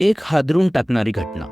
एक हादरून टाकणारी घटना.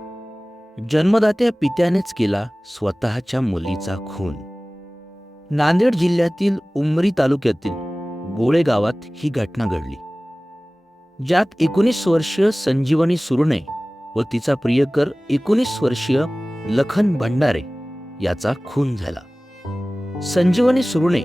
जन्मदात्या पित्यानेच केला स्वतःच्या मुलीचा खून. नांदेड जिल्ह्यातील उमरी तालुक्यातील गोळे गावात ही घटना घडली. ज्यात एकोणीस वर्षीय संजीवनी सुरणे व तिचा प्रियकर एकोणीस वर्षीय लखन भंडारे याचा खून झाला. संजीवनी सुरणे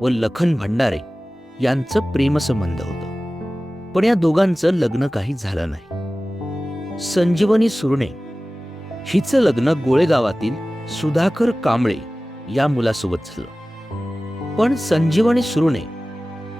व लखन भंडारे यांचं प्रेमसंबंध होतं. पण या दोघांचं लग्न काही झालं नाही. संजीवनी सुरणे. हिचं लग्न गोळेगावातील सुधाकर कांबळे या मुलासोबत झालं. पण संजीवनी सुरणे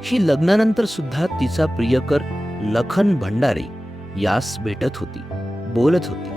ही लग्नानंतर सुद्धा तिचा प्रियकर लखन भंडारे यास भेटत होती बोलत होती.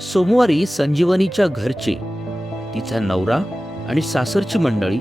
सोमवारी संजीवनीच्या घरचे तिचा नवरा आणि सासरची मंडळी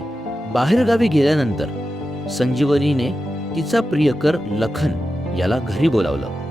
बाहेरगावी गेल्यानंतर संजीवनीने तिचा प्रियकर लखन याला घरी बोलावलं.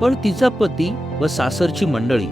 पण तिचा पती व सासरची मंडळी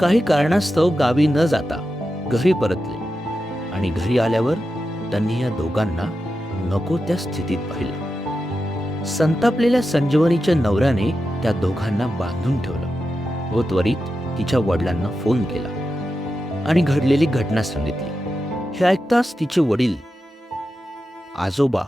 काही कारणास्तव गावी न जाता घरी परतले आणि घरी आल्यावर त्यांनी या दोघांना नको त्या स्थितीत पाहिलं. संतापलेल्या संजीवनीच्या नवऱ्याने त्या दोघांना बांधून ठेवलं व त्वरित तिच्या वडिलांना फोन केला आणि घडलेली घटना सांगितली. हे ऐकताच तिचे वडील आजोबा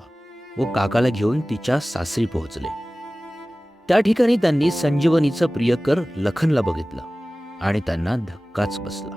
व काकाला घेऊन तिच्या सासरी पोहोचले. त्या ठिकाणी त्यांनी संजीवनीचं प्रियकर लखनला बघितलं आणि त्यांना धक्काच बसला.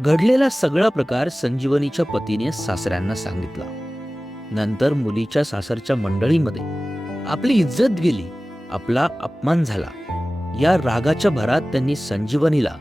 घडलेला सगळा प्रकार संजीवनीच्या पतीने सासऱ्यांना सांगितला. नंतर मुलीच्या सासरच्या मंडळीमध्ये आपली इज्जत गेली आपला अपमान झाला. या रागाच्या भरात त्यांनी संजीवनीला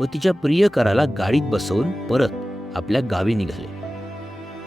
व तिच्या प्रियकराला गाडीत बसवून परत आपल्या गावी निघाले.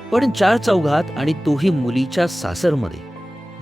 पण चार चौघात आणि तोही मुलीच्या सासरमध्ये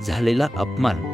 झालेला अपमान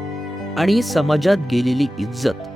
आणि समाजात गेलेली इज्जत.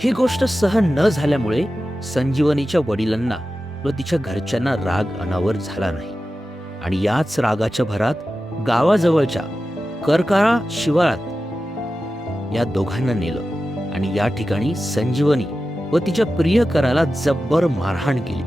ही गोष्ट सहन न झाल्यामुळे संजीवनीच्या वडिलांना व तिच्या घरच्यांना राग अनावर झाला नाही. आणि याच रागाच्या भरात गावाजवळच्या करकाळा शिवारात या दोघांना नेलं आणि या ठिकाणी संजीवनी व तिच्या प्रियकराला जब्बर मारहाण केली.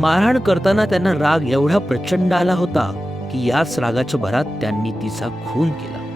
मारहाण करताना त्यांना राग एवढा प्रचंड आला होता की याच रागाच्या भरात त्यांनी तिचा खून केला.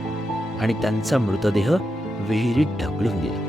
आणि त्यांचा मृतदेह विहिरीत ढकलून दिला.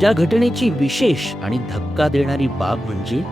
ज्या घटनेची विशेष आणि धक्का देणारी बाब म्हणजे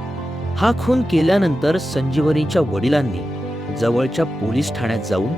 हा खून केल्यानंतर संजीवनीच्या वडिलांनी जवळच्या पोलीस ठाण्यात जाऊन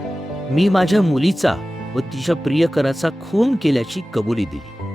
मी माझ्या मुलीचा व तिच्या प्रियकराचा खून केल्याची कबुली दिली.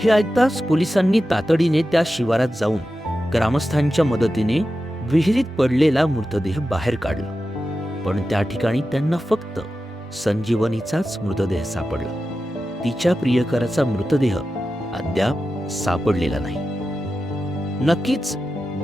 हे ऐकताच पोलिसांनी तातडीने त्या शिवारात जाऊन ग्रामस्थांच्या मदतीने विहिरीत पडलेला मृतदेह बाहेर काढला. पण त्या ठिकाणी त्यांना फक्त संजीवनीचाच मृतदेह सापडला. तिच्या प्रियकराचा मृतदेह अद्याप सापडलेला नाही. नक्कीच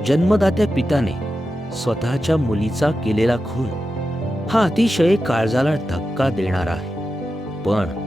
जन्मदात्या पिताने स्वतःच्या मुलीचा केलेला खून हा अतिशय काळजाला धक्का देणारा आहे. पण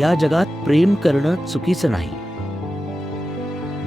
या जगात प्रेम करणं चुकीचं नाही.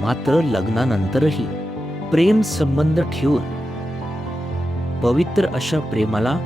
मात्र लग्नानंतरही प्रेम संबंध ठेवून पवित्र अशा प्रेमाला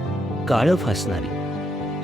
काळं फासणारी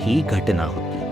ही घटना होती.